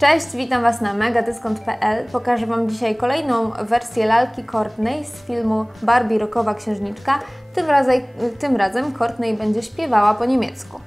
Cześć, witam Was na megadyskont.pl. Pokażę Wam dzisiaj kolejną wersję lalki Courtney z filmu Barbie Rokowa Księżniczka. Tym razem, tym razem Courtney będzie śpiewała po niemiecku.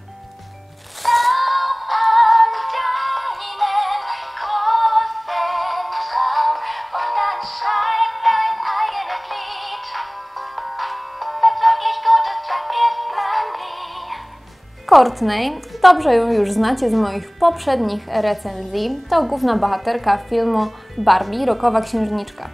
Courtney, dobrze ją już znacie z moich poprzednich recenzji, to główna bohaterka filmu Barbie, rokowa księżniczka.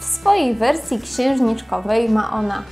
W swojej wersji księżniczkowej ma ona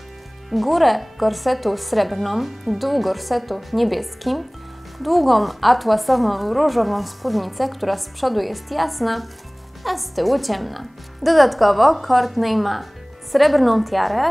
górę gorsetu srebrną, dół gorsetu niebieskim, długą atłasową różową spódnicę, która z przodu jest jasna, a z tyłu ciemna. Dodatkowo Courtney ma srebrną tiarę,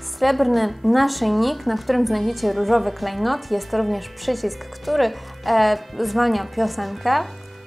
srebrny naszyjnik, na którym znajdziecie różowy klejnot. Jest również przycisk, który e, zwalnia piosenkę.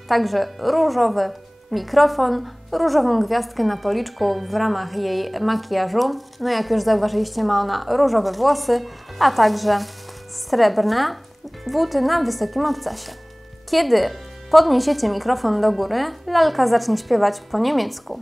Także różowy mikrofon, różową gwiazdkę na policzku w ramach jej makijażu. No jak już zauważyliście, ma ona różowe włosy, a także srebrne buty na wysokim obcasie. Kiedy podniesiecie mikrofon do góry, lalka zacznie śpiewać po niemiecku.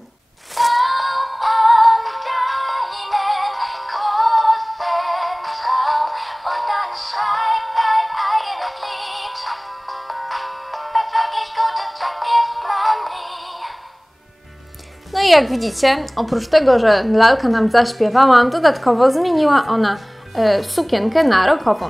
No i jak widzicie, oprócz tego, że lalka nam zaśpiewała, dodatkowo zmieniła ona e, sukienkę na rokową.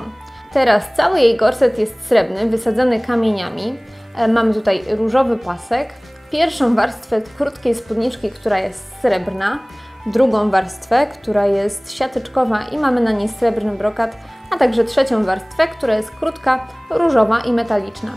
Teraz cały jej gorset jest srebrny, wysadzony kamieniami. E, mamy tutaj różowy pasek, pierwszą warstwę krótkiej spódniczki, która jest srebrna, drugą warstwę, która jest siateczkowa i mamy na niej srebrny brokat, a także trzecią warstwę, która jest krótka, różowa i metaliczna.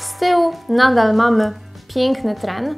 Z tyłu nadal mamy piękny tren,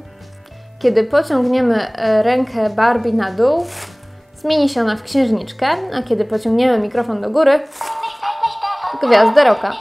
kiedy pociągniemy e, rękę Barbie na dół, zmieni się ona w księżniczkę, a kiedy pociągniemy mikrofon do góry, gwiazdę roka.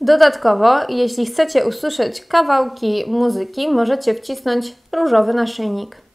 Dodatkowo, jeśli chcecie usłyszeć kawałki muzyki, możecie wcisnąć różowy naszyjnik.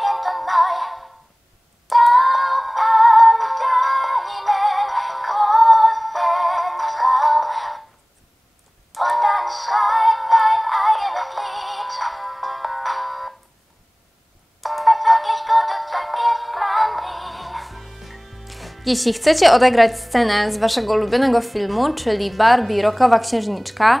Jeśli chcecie odegrać scenę z Waszego ulubionego filmu, czyli Barbie Rokowa Księżniczka,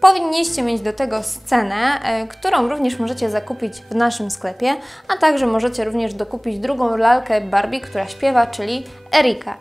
powinniście mieć do tego scenę, e, którą również możecie zakupić w naszym sklepie, a także możecie również dokupić drugą lalkę Barbie, która śpiewa, czyli Erika.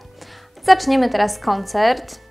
Zaczniemy teraz koncert.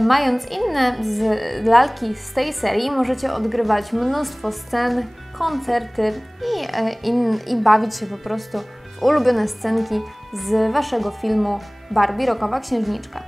Mając inne z lalki z tej serii, możecie odgrywać mnóstwo scen, koncerty i, e, in, i bawić się po prostu w ulubione scenki z Waszego filmu Barbie Rokowa Księżniczka.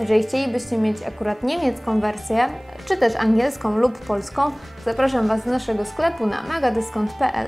Jeżeli chcielibyście mieć akurat niemiecką wersję, czy też angielską lub polską, zapraszam Was do naszego sklepu na megadyskont.pl.